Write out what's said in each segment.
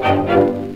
Thank you.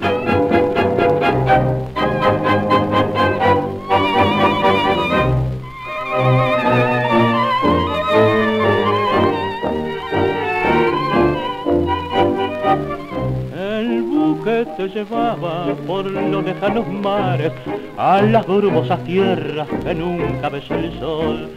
Te llevaba por los lejanos mares a las brumosas tierras que nunca besó el sol.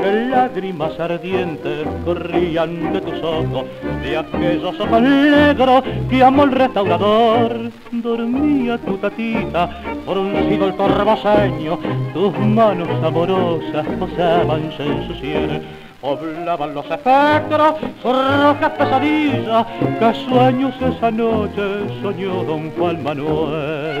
Lágrimas ardientes corrían de tus ojos, de aquellos ojos negros que amó el restaurador. Dormía tu tatita, fruncido el torbaseño, tus manos amorosas posaban en su sien Poblaban los espectros, sus rojas pesadillas, que sueños esa noche soñó don Juan Manuel.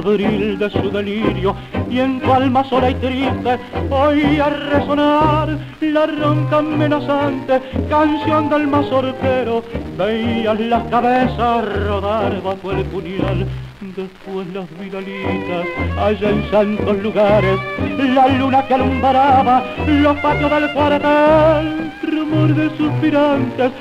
De su delirio y en tu alma sola y triste oía resonar la ronca amenazante canción del mazorquero veías las cabezas rodar bajo el puñal después las vidalitas allá en santos lugares la luna que alumbraba los patios del cuartel rumor de suspirantes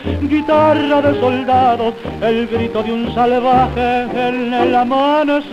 guitarra de soldados el grito de un salvaje en el amanecer